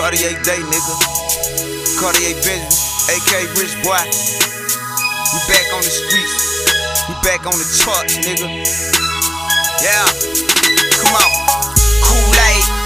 Cartier Day, nigga. Cartier Benjamin, AK Rich Boy. We back on the streets. We back on the charts, nigga. Yeah. Come on. Kool-Aid,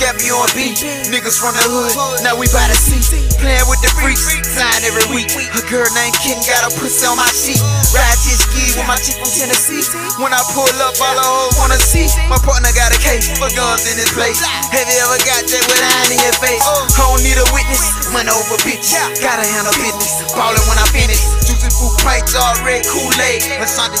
Scappy on beat. Niggas from the hood, now we by the sea. Playing with the freaks, flying every week. A girl named Kim got a pussy on my sheet. Ride jet ski with my chick from Tennessee. When I pull up, all the hoes wanna see. My partner got a case for guns in his place. Have you ever got that with iron in your face? I don't need a witness, money over bitch. Gotta handle business, ballin' when I finish. Juicy fruit pints, all red Kool-Aid. And something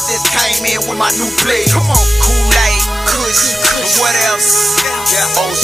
just came in with my new blade. Come on, Kool-Aid, Kush, what else? Yeah, old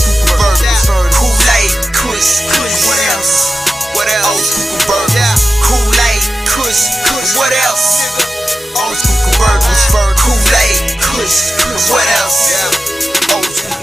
What else? Old school convertibles. Kool-Aid, Kush, and what else? Old school convertibles. Kool-Aid, Kush, and what else? Old school.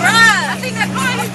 Bruh, I think that car is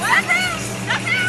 What the hell? That's him?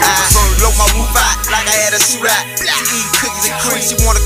I blow my roof out like I had a shootout. Eat cookies and cream, she want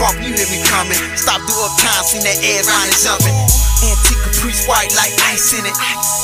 bump, you hear me coming. Stop through uptown, seen that round and jumping. Antique caprice white like ice in it.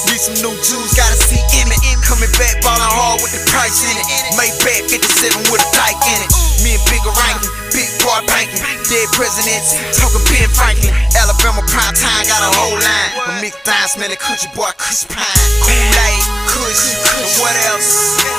Need some new jewels, gotta see in it. Coming back ballin' hard with the price in it. Maybach 57 with a dyke in it. Me and Bigger ranking, big boy banking. Dead presidents, talking Ben Franklin. Alabama prime time got a whole line. A Mick Thine smelling country boy, Chris Pine. Kool-Aid, Kush, and what else?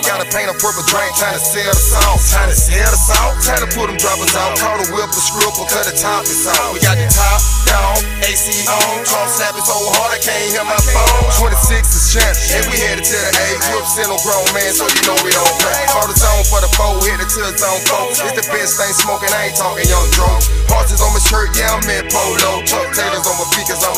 The. Gotta paint a purple drink, trying to sell the song. Trying to sell the song, trying to put them droppers out. Call the whip, a scribble, cut the top is on. We got the top down, AC on. Trump slapping so hard I can't hear my phone. 26 is champ, and we headed to the A. Whip still no grown man, so you know we don't play. Call the zone for the foe, headed to the zone four. It's the best thing smoking, I ain't talking young drunk. Horses on my shirt, yeah, I'm in polo. Chuck Taylors on my feet, cause I'm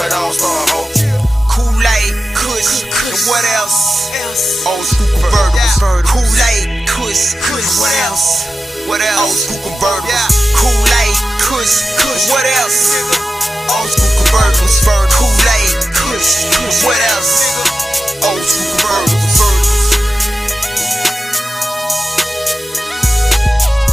an all-star hoe. Kool-Aid, Kush, and what else? Old school convertibles. Kool-Aid, Kush, and what else? What else? Old school oh, convertibles. Kool-Aid, Kush, and what else? Old school convertibles. Kool-Aid,